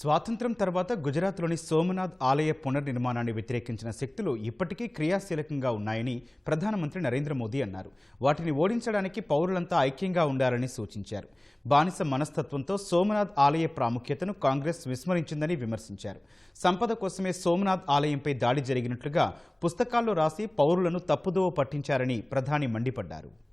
స్వాతంత్ర్యం తర్వాత గుజరాత్లోని సోమనాథ్ ఆలయ పునర్నిర్మాణాన్ని వ్యతిరేకించిన శక్తులు ఇప్పటికీ క్రియాశీలకంగా ఉన్నాయని ప్రధానమంత్రి నరేంద్ర మోదీ అన్నారు. వాటిని ఓడించడానికి పౌరులంతా ఐక్యంగా ఉండాలని సూచించారు. బానిస మనస్తత్వంతో సోమనాథ్ ఆలయ ప్రాముఖ్యతను కాంగ్రెస్ విస్మరించిందని విమర్శించారు. సంపద కోసమే సోమనాథ్ ఆలయంపై దాడి జరిగినట్లుగా పుస్తకాల్లో రాసి పౌరులను తప్పుదోవ పట్టించారని ప్రధాని మండిపడ్డారు.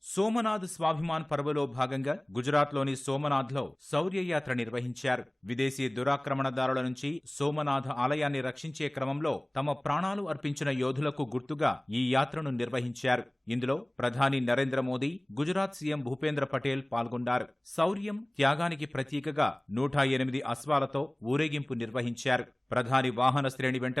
సోమనాథ్ స్వాభిమాన్ పర్వలో భాగంగా గుజరాత్లోని సోమనాథ్లో శౌర్యయాత్ర నిర్వహించారు. విదేశీ దురాక్రమణదారుల నుంచి సోమనాథ్ ఆలయాన్ని రక్షించే క్రమంలో తమ ప్రాణాలు అర్పించిన యోధులకు గుర్తుగా ఈ యాత్రను నిర్వహించారు. ఇందులో ప్రధాని నరేంద్ర మోదీ గుజరాత్ సీఎం భూపేంద్ర పటేల్ పాల్గొన్నారు. శౌర్యం త్యాగానికి ప్రతీకగా నూట ఎనిమిది అశ్వాలతో ఊరేగింపు నిర్వహించారు. ప్రధాని వాహన శ్రేణి వెంట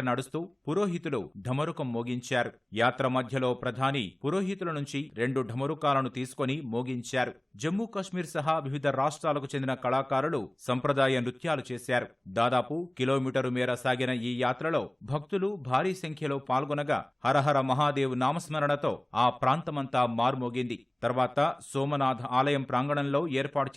నడుస్తూ పురోహితులు ఢమరుకం మోగించారు. యాత్ర మధ్యలో ప్రధాని పురోహితుల నుంచి రెండు ఢమరుకాలను తీసుకొని మోగించారు. జమ్మూ కాశ్మీర్ సహా వివిధ రాష్ట్రాలకు చెందిన కళాకారులు సంప్రదాయ నృత్యాలు చేశారు. దాదాపు కిలోమీటరు మేర సాగిన ఈ యాత్రలో భక్తులు భారీ సంఖ్యలో పాల్గొనగా హరహర మహాదేవ్ నామస్మరణతో ఆ ప్రాంతమంతా మార్మోగింది తర్వాత సోమనాథ్ ఆలయం ప్రాంగణంలో ఏర్పాటు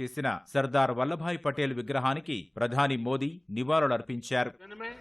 చేసిన సర్దార్ వల్లభాయ్ పటేల్ విగ్రహానికి ప్రధాని మోదీ నివాళులర్పించారు में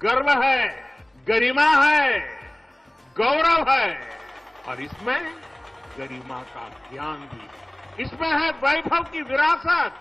गर्व है गरिमा है गौरव है और इसमें गरिमा का ज्ञान भी है इसमें है वैभव की विरासत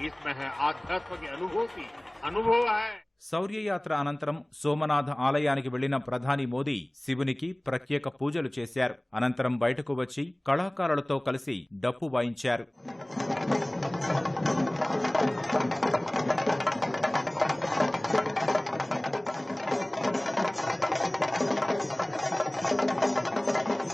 इसमें है आध्यात्म की अनुभूति अनुभव है శౌర్యయాత్ర అనంతరం సోమనాథ ఆలయానికి వెళ్ళిన ప్రధాని మోదీ శివునికి ప్రత్యేక పూజలు చేశారు. అనంతరం బయటకు వచ్చి కళాకారులతో కలిసి డప్పు వాయించారు.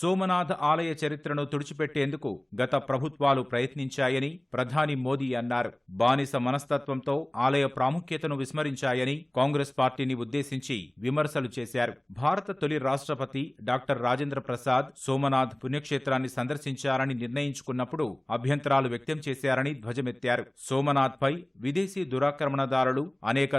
సోమనాథ్ ఆలయ చరిత్రను తుడిచిపెట్టేందుకు గత ప్రభుత్వాలు ప్రయత్నించాయని ప్రధాని మోదీ అన్నారు. బానిస మనస్తత్వంతో ఆలయ ప్రాముఖ్యతను విస్మరించాయని కాంగ్రెస్ పార్టీని ఉద్దేశించి విమర్శలు చేశారు. భారత తొలి రాష్ట్రపతి డాక్టర్ రాజేంద్ర ప్రసాద్ సోమనాథ్ పుణ్యక్షేత్రాన్ని సందర్శించారని నిర్ణయించుకున్నప్పుడు అభ్యంతరాలు వ్యక్తం చేశారని ధ్వజమెత్తారు. సోమనాథ్పై విదేశీ దురాక్రమణదారులు అనేక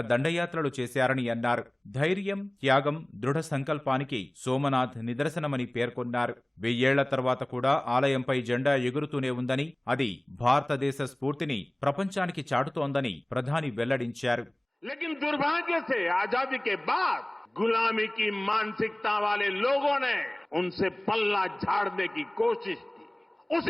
దండయాత్రలు చేశారని అన్నారు. ధైర్యం త్యాగం దృఢ సంకల్పానికి సోమనాథ్ నిదర్శనమని పేర్కొన్నారు వెయ్యేళ్ల తర్వాత కూడా ఆలయంపై జెండా ఎగురుతూనే ఉందని అది భారతదేశ స్ఫూర్తిని ప్రపంచానికి చాటుతోందని ప్రధాని వెల్లడించారు लेकिन दुर्भाग्य से आजादी के बाद गुलामी की मानसिकता वाले लोगों ने उनसे पल्ला झाड़ने की कोशिश की उस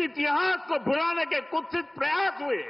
इतिहास को भुलाने के कुत्सित प्रयास हुए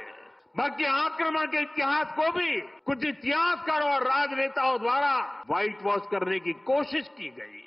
बाकी आक्रमण के इतिहास को भी कुछ इतिहासकारों और राजनेताओं द्वारा व्हाइट वॉश करने की कोशिश की गई।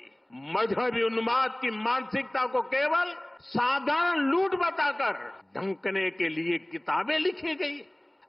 मजहबी उन्माद की मानसिकता को केवल साधारण लूट बताकर ढंकने के लिए किताबें लिखी गई।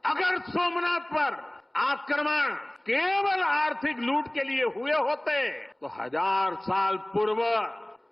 अगर सोमनाथ पर आक्रमण केवल आर्थिक लूट के लिए हुए होते तो हज़ार साल पूर्व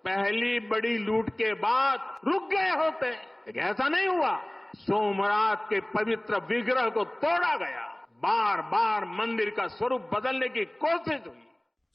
पहली बड़ी लूट के बाद रुक गए होते। लेकिन ऐसा नहीं हुआ। सोमनाथ के पवित्र विग्रह को तोड़ा गया बार बार मंदिर का स्वरूप बदलने की कोशिश हुई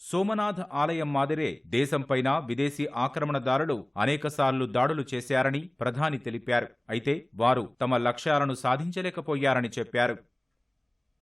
సోమనాథ్ ఆలయం మాదిరే దేశంపైన విదేశీ ఆక్రమణదారులు అనేకసార్లు దాడులు చేశారని ప్రధాని తెలిపారు అయితే వారు తమ లక్ష్యాలను సాధించలేకపోయారని చెప్పారు